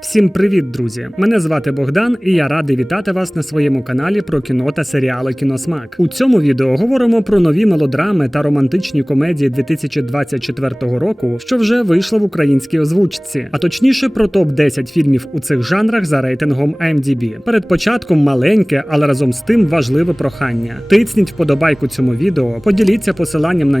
Всім привіт, друзі! Мене звати Богдан, і я радий вітати вас на своєму каналі про кіно та серіали Кіносмак. У цьому відео говоримо про нові мелодрами та романтичні комедії 2024 року, що вже вийшли в українській озвучці, а точніше про топ 10 фільмів у цих жанрах за рейтингом IMDb. Перед початком маленьке, але разом з тим важливе прохання. Тицніть вподобайку цьому відео, поділіться посиланням на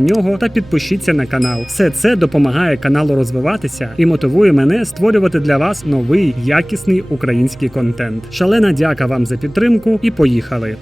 нього та підпишіться на канал. Все це допомагає каналу розвиватися і мотивує мене створювати для вас новий якісний український контент. Шалена дяка вам за підтримку і поїхали.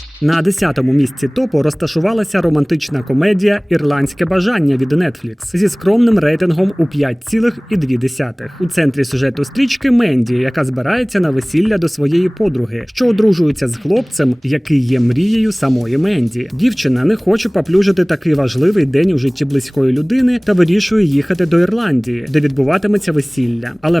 На 10-му місці топу розташувалася романтична комедія Ірландське бажання від Netflix зі скромним рейтингом у 5,2. У центрі сюжету стрічки Менді, яка збирається на весілля до своєї подруги, що одружується з хлопцем, який є мрією самої Менді. Дівчина не хоче поплюжити такий важливий день у житті близької людини та вирішує їхати до Ірландії, де відбуватиметься весілля. Але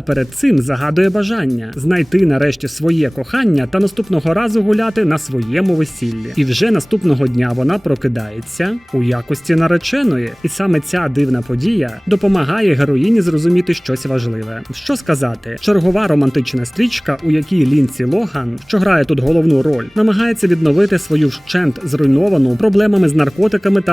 перед цим загадує бажання знайти нарешті своє кохання та наступного разу гуляти на своєму весіллі. І вже наступного дня вона прокидається у якості нареченої, і саме ця дивна подія допомагає героїні зрозуміти щось важливе. Що сказати, чергова романтична стрічка, у якій Лінсі Логан, що грає тут головну роль, намагається відновити свою вщент зруйновану проблемами з наркотиками та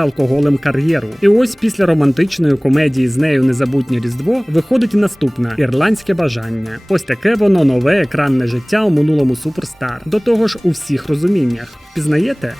алкоголем кар'єру. І ось після романтичної комедії з нею Незабутнє Різдво виходить наступна ірландське бажання. Ось таке воно нове екранне життя у минулому суперстар. До того ж, у всіх розуміннях. Пізнаєте?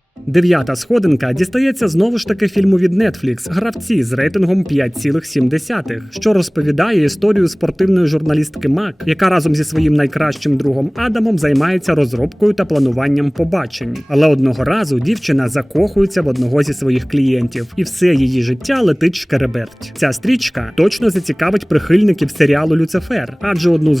Дев'ята сходинка дістається знову ж таки фільму від Netflix Гравці з рейтингом 5,7, що розповідає історію спортивної журналістки Мак, яка разом зі своїм найкращим другом Адамом займається розробкою та плануванням побачень. Але одного разу дівчина закохується в одного зі своїх клієнтів, і все її життя летить шкереберть. Ця стрічка точно зацікавить прихильників серіалу Люцифер, адже одну з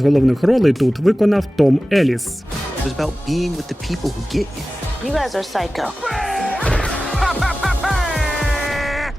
головних ролей тут виконав Том Еліс. It was about being with the people who get you. You guys are psycho.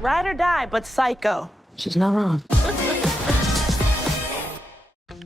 Ride or die, but psycho. She's not wrong.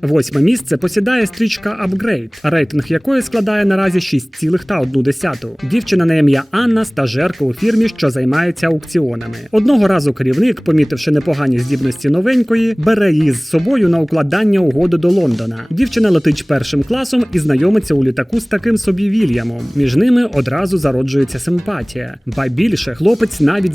Восьме місце посідає стрічка Upgrade, рейтинг якої складає наразі 6,1. Дівчина на ім'я Анна стажерка у фірмі, що займається аукціонами. Одного разу керівник, помітивши непогані здібності новенької, бере її з собою на укладання угоди до Лондона. Дівчина летить першим класом і знайомиться у літаку з таким собі Вільямом. Між ними одразу зароджується симпатія. Ба більше хлопець навіть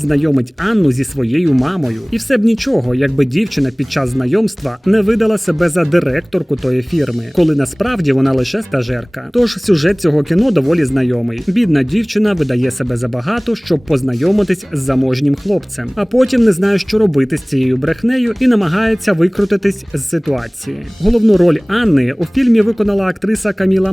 знайомить Анну зі своєю мамою. І все б нічого, якби дівчина під час знайомства не видала себе за директорку тої фірми, коли насправді вона лише стажерка. Тож сюжет цього кіно доволі знайомий. Бідна дівчина видає себе забагато, щоб познайомитись з заможнім хлопцем, а потім не знає, що робити з цією брехнею, і намагається викрутитись з ситуації. Головну роль Анни у фільмі виконала актриса Каміла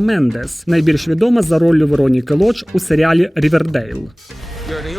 Мендес, найбільш відома за роллю Вероніки Лодж у серіалі Рівердейл. You're a New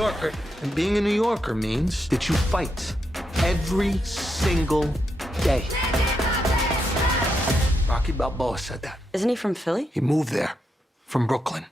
Rocky Balboa said that. Isn't he from Philly? He moved there from Brooklyn.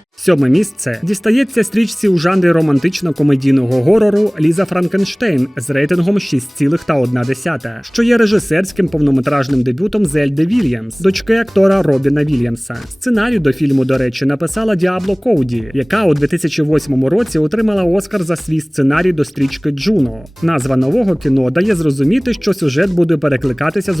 Сьоме місце дістається стрічці у жанрі романтично-комедійного горору Ліза Франкенштейн з рейтингом 6,1, що є режисерським повнометражним дебютом Зельди Вільямс, дочки актора Робіна Вільямса. Сценарій до фільму, до речі, написала Діабло Коуді, яка у 2008 році отримала Оскар за свій сценарій до стрічки Джуно. Назва нового кіно дає зрозуміти, що сюжет буде перекликатися з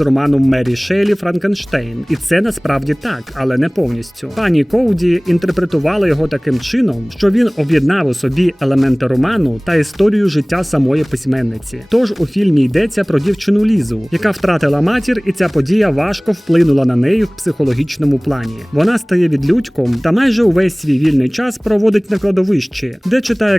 романом Мері Шейлі Франкенштейн, і це насправді так, але не повністю. Пані Коуді інтерпретувала його таким чином, що він об'єднав у собі елементи роману та історію життя самої письменниці. Тож у фільмі йдеться про дівчину Лізу, яка втратила матір, і ця подія важко вплинула на неї в психологічному плані. Вона стає відлюдьком та майже увесь свій вільний час проводить на кладовищі, де читає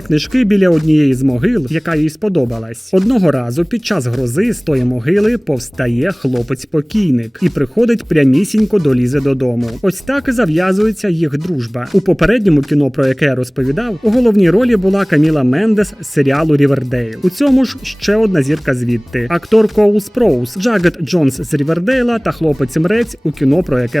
книжки біля однієї з могил, яка їй сподобалась. Одного разу під час грози з тої могили повстає хлопець-покійник і приходить прямісінько до Лізи додому. Ось так і зав'язується їх дружба. У попередньому кіно, про яке я розповідав, у головній ролі була Каміла Мендес з серіалу Рівердейл. У цьому ж ще одна зірка звідти: актор Коул Спроус, Джагет Джонс з Рівердейла та хлопець Мрець у кіно, про яке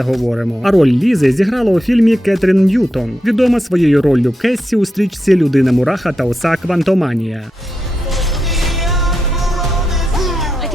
говоримо. А роль Лізи зіграла у фільмі Кетрін Ньютон, відома своєю роллю Кессі у стрічці Людина Мураха та Оса Квантоманія.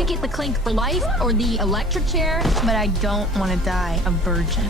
get the clink for life or the electric chair, but I don't want to die a virgin.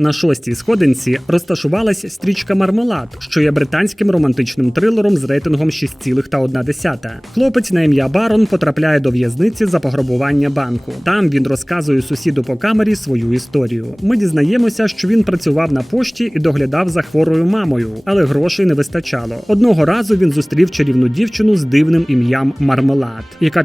На шостій сходинці розташувалась стрічка Мармелад, що є британським романтичним трилером з рейтингом 6,1. Хлопець на ім'я Барон потрапляє до в'язниці за пограбування банку. Там він розказує сусіду по камері свою історію. Ми дізнаємося, що він працював на пошті і доглядав за хворою мамою, але грошей не вистачало. Одного разу він зустрів чарівну дівчину з дивним ім'ям Мармелад, яка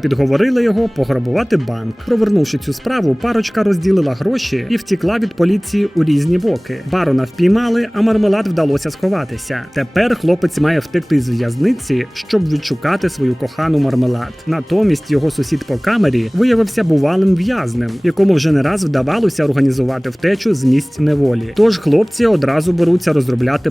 підговорила його пограбувати банк. Провернувши цю справу, парочка розділила гроші і втікла від поліції у різні боки. Барона впіймали, а мармелад вдалося сховатися. Тепер хлопець має втекти з в'язниці, щоб відшукати свою кохану мармелад. Натомість його сусід по камері виявився бувалим в'язнем, якому вже не раз вдавалося організувати втечу з місць неволі. Тож хлопці одразу беруться розробляти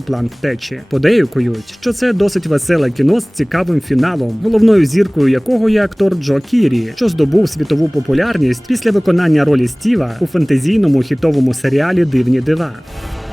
план втечі. Подейкують, що це досить веселе кіно з цікавим фіналом, головною зіркою якого є актор Джо Кірі, що здобув світову популярність після виконання ролі Стіва у фентезійному хітовому серіалі Дивні did that.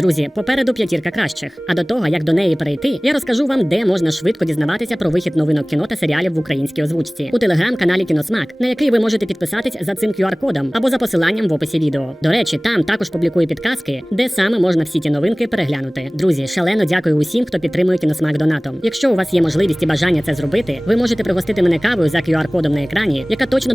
Друзі, попереду п'ятірка кращих. А до того, як до неї перейти, я розкажу вам, де можна швидко дізнаватися про вихід новинок кіно та серіалів в українській озвучці у телеграм-каналі Кіносмак, на який ви можете підписатись за цим QR-кодом або за посиланням в описі відео. До речі, там також публікую підказки, де саме можна всі ті новинки переглянути. Друзі, шалено дякую усім, хто підтримує Кіносмак донатом. Якщо у вас є можливість і бажання це зробити, ви можете пригостити мене кавою за QR-кодом на екрані, яка точно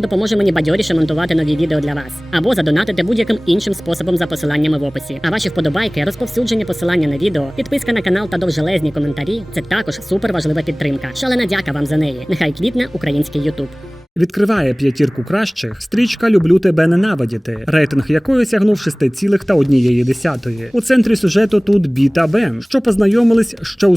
допоможе мені бадьоріше монтувати нові відео для вас, або задонатити будь-яким іншим способом за посиланнями в описі. А ваші вподобайки, розповсюдження посилання на відео, підписка на канал та довжелезні коментарі це також супер важлива підтримка. Шалена дяка вам за неї. Нехай квітне український Ютуб. Відкриває п'ятірку кращих стрічка Люблю тебе ненавидіти, рейтинг якої сягнув 6,1. У центрі сюжету тут Бі та Бен, що познайомились ще у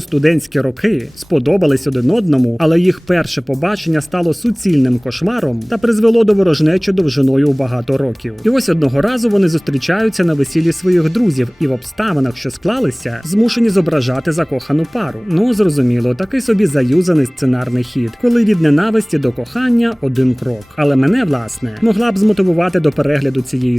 студентські роки, сподобались один одному, але їх перше побачення стало суцільним кошмаром та призвело до ворожнечі довжиною у багато років. І ось одного разу вони зустрічаються на весіллі своїх друзів і в обставинах, що склалися, змушені зображати закохану пару. Ну зрозуміло, такий собі заюзаний сценарний хід, коли від ненависті до кохання один крок. Але мене, власне, могла б змотивувати до перегляду цієї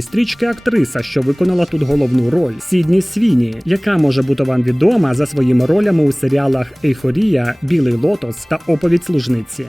стрічки актриса, що виконала тут головну роль Сідні Свіні, яка може бути вам відома за своїми ролями у серіалах Ейфорія, Білий Лотос та Оповідь служниці.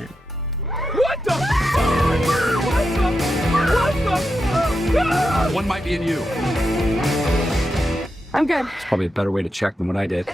One might be in you. I'm good. It's probably a better way to check than what I did.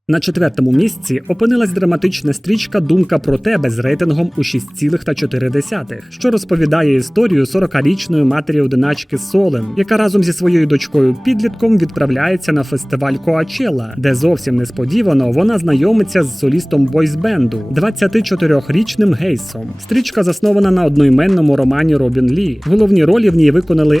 На четвертому місці опинилась драматична стрічка Думка про тебе з рейтингом у 6,4, що розповідає історію 40-річної матері одиначки Солен, яка разом зі своєю дочкою підлітком відправляється на фестиваль Коачела, де зовсім несподівано вона знайомиться з солістом бойсбенду 24-річним Гейсом. Стрічка заснована на одноіменному романі Робін Лі. Головні ролі в ній виконали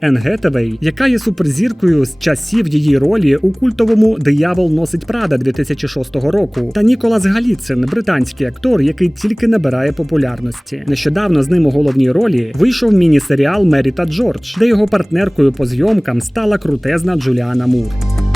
Ен Гетевей, яка є суперзіркою з часів її ролі у культовому Диявол носить Прада 2006 року, та Ніколас Галіцин, британський актор, який тільки набирає популярності. Нещодавно з ним у головній ролі вийшов міні-серіал Мері та Джордж, де його партнеркою по зйомкам стала крутезна Джуліана Мур.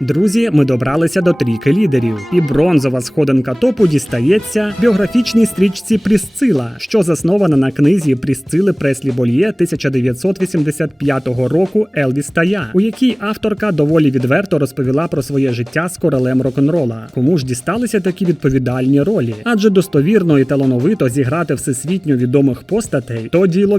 Друзі, ми добралися до трійки лідерів, і бронзова сходинка топу дістається біографічній стрічці Прісцила, що заснована на книзі Прісцили Преслі Больє 1985 року Елвіс та я, у якій авторка доволі відверто розповіла про своє життя з королем рок-н-рола. Кому ж дісталися такі відповідальні ролі? Адже достовірно і талановито зіграти всесвітньо відомих постатей то діло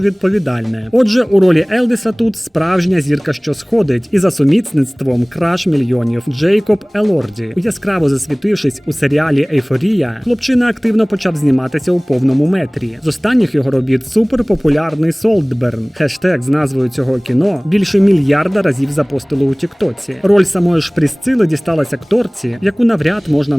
відповідальне. Отже, у ролі Елвіса тут справжня зірка, що сходить, і за сумісництвом краш мільйонів Джейкоб Елорді. Яскраво засвітившись у серіалі Ейфорія, хлопчина активно почав зніматися у повному метрі. З останніх його робіт суперпопулярний Солтберн. Хештег з назвою цього кіно більше мільярда разів запостили у Тіктоці. Роль самої ж Прісцили дісталась акторці, яку навряд можна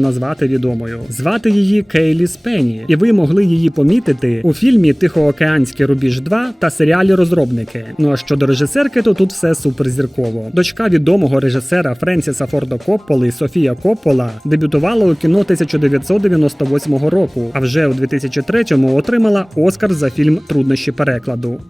назвати відомою. Звати її Кейлі Спені, і ви могли її помітити у фільмі Тихоокеанський рубіж 2 та серіалі Розробники. Ну а щодо режисерки, то тут все суперзірково. Дочка відомого режисера Френсіса Френсіса Форда Копполи Софія Коппола дебютувала у кіно 1998 року, а вже у 2003-му отримала Оскар за фільм Труднощі перекладу.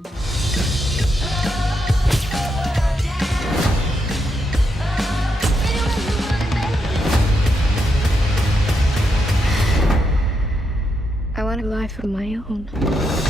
I want a life of my own.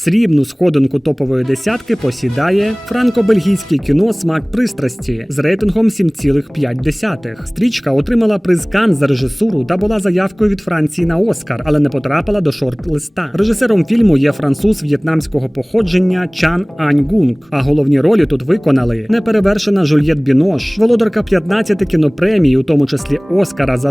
Срібну сходинку топової десятки посідає франко-бельгійське кіно Смак пристрасті з рейтингом 7,5. Стрічка отримала приз Кан за режисуру та була заявкою від Франції на Оскар, але не потрапила до шорт-листа. Режисером фільму є француз в'єтнамського походження Чан Ань Гунг. А головні ролі тут виконали неперевершена Жульєт Бінош, володарка 15 кінопремій, у тому числі Оскара за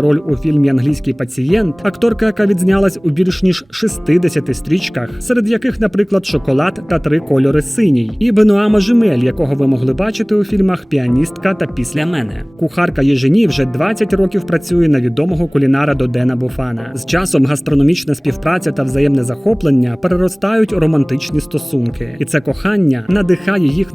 роль у фільмі Англійський пацієнт, акторка, яка відзнялась у більш ніж 60 стрічках, серед яких, наприклад, шоколад та три кольори синій, і Бенуа Мажемель, якого ви могли бачити у фільмах Піаністка та Після мене. Кухарка Єжені вже 20 років працює на відомого кулінара Додена Буфана. З часом гастрономічна співпраця та взаємне захоплення переростають у романтичні стосунки, і це кохання надихає їх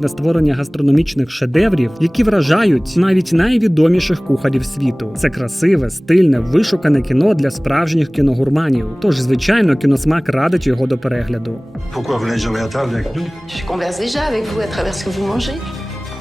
на створення гастрономічних шедеврів, які вражають навіть найвідоміших кухарів світу. Це красиве, стильне, вишукане кіно для справжніх кіногурманів. Тож, звичайно, кіносмак радить його до перегляду. Pourquoi vous n'êtes jamais à table avec nous? Je converse déjà avec vous à travers ce que vous mangez.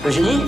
Eugénie?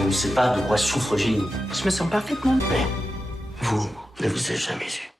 On ne sait pas de quoi souffre Eugénie. Je me sens parfaitement. Mais vous ne vous êtes jamais eu.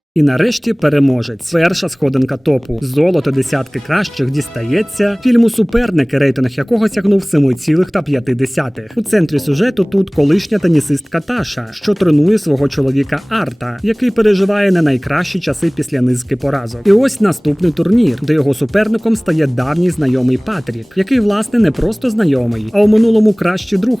І нарешті переможець. Перша сходинка топу. Золото десятки кращих дістається фільму суперники, рейтинг якого сягнув 7,5. У центрі сюжету тут колишня тенісистка Таша, що тренує свого чоловіка Арта, який переживає не найкращі часи після низки поразок. І ось наступний турнір, де його суперником стає давній знайомий Патрік, який власне не просто знайомий, а у минулому кращий друг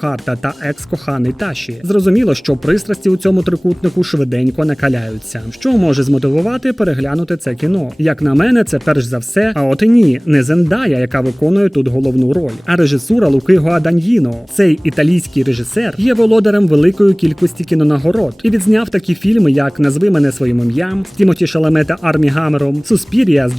Арта та екс-коханий Таші. Зрозуміло, що пристрасті у цьому трикутнику швиденько накаляються, що може змотивувати переглянути це кіно. Як на мене, це перш за все, а от і ні, не Зендая, яка виконує тут головну роль, а режисура Луки Гуаданьїно. Цей італійський режисер є володарем великої кількості кінонагород і відзняв такі фільми, як Назви мене своїм ім'ям з Тімоті Шаламе та Армі Гамером, Суспірія з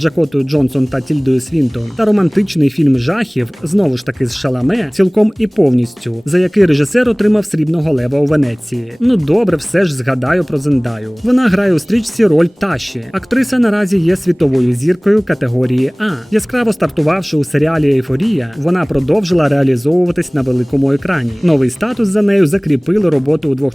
Джакотою Джонсон та Тільдою Свінтон, та романтичний фільм жахів знову ж таки з Шаламе, цілком і повністю, за який режисер отримав срібного лева у Венеції. Ну добре, все ж згадаю про Зендаю. Вона грає у стрічці роль Таші. Актриса наразі є світовою зіркою категорії А. Яскраво стартувавши у серіалі Ейфорія, вона продовжила реалізовуватись на великому екрані. Новий статус за нею закріпили роботу у двох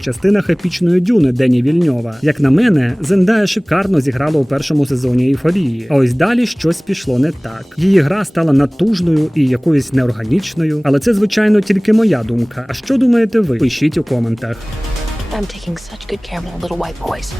частинах епічної дюни Дені Вільньова. Як на мене, Зендая шикарно зіграла у першому сезоні Ейфорії. А ось далі щось пішло не так. Її гра стала натужною і якоюсь неорганічною, але це звичайно тільки моя думка. А що думаєте ви? Пишіть у коментах. I'm taking such good care of little white boys.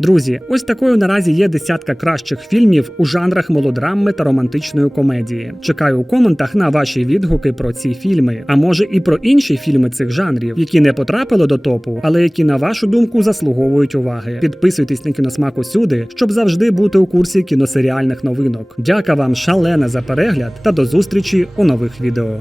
Друзі, ось такою наразі є десятка кращих фільмів у жанрах мелодрами та романтичної комедії. Чекаю у коментах на ваші відгуки про ці фільми, а може і про інші фільми цих жанрів, які не потрапили до топу, але які, на вашу думку, заслуговують уваги. Підписуйтесь на кіносмак усюди, щоб завжди бути у курсі кіносеріальних новинок. Дяка вам шалена за перегляд та до зустрічі у нових відео.